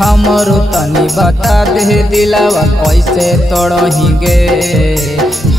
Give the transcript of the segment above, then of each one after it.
हमरो तनी बता दे दिलावा कैसे तोड़ही गे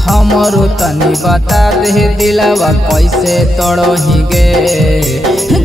हमरो तनी बता दे दिलावा कैसे तोड़ही गे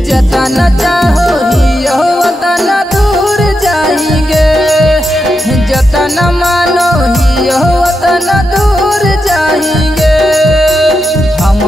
जतन चाहो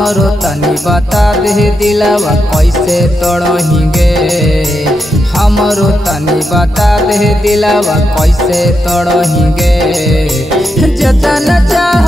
हमरो तनी बता दे दिलावा कैसे तोड़ही गे हमरो तनी बता दे दिलावा कैसे तोड़ही गे जतन चाहो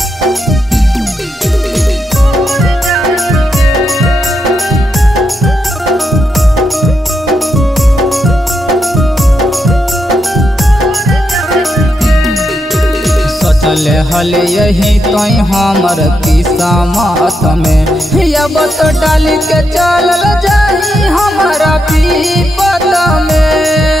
सोचल हल, यही तो हमर किस्मत में। अब तो डाल के चलल जाही हमारा पीपत में।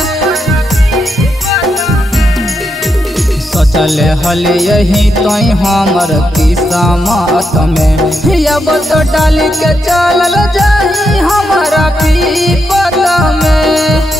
सोचल हल, यही तो हमर किस्मत में। अब तो डाल के चलल जाही हमारा पीपत में।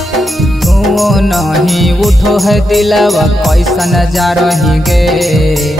नहीं उठो है दिलवा कैसन जा रही गे।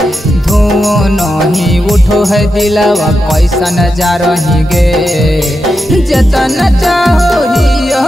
धुओ नहीं उठो है दिलवा कैसन जा रही गे। जतन चाहो हियो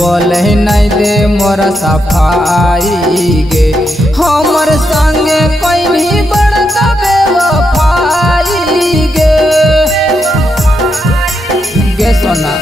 बोले नहीं दे, मोर सफ़ाई गे। हमर संगे कोई भी बड़का बेवफाई गे। गे सोना,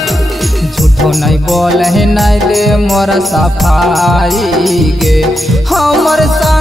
झूठो नहीं बोले नहीं दे, मोर सफ़ाई गे। हमर संगे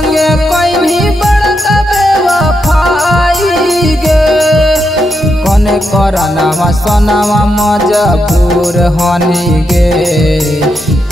करनावा सोनावा मजबूर हनी गे।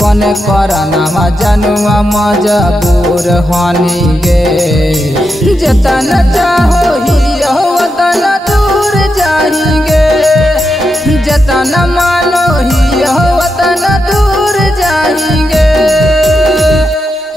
कने करनावा जनुआ मजबूर हनी गे। जतन चाहो हियो तन दूर जाएँगे। जतन मानो हियो तन दूर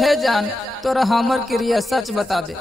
हे जान, तोरा हमर क्रिया सच बता दे।